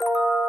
Música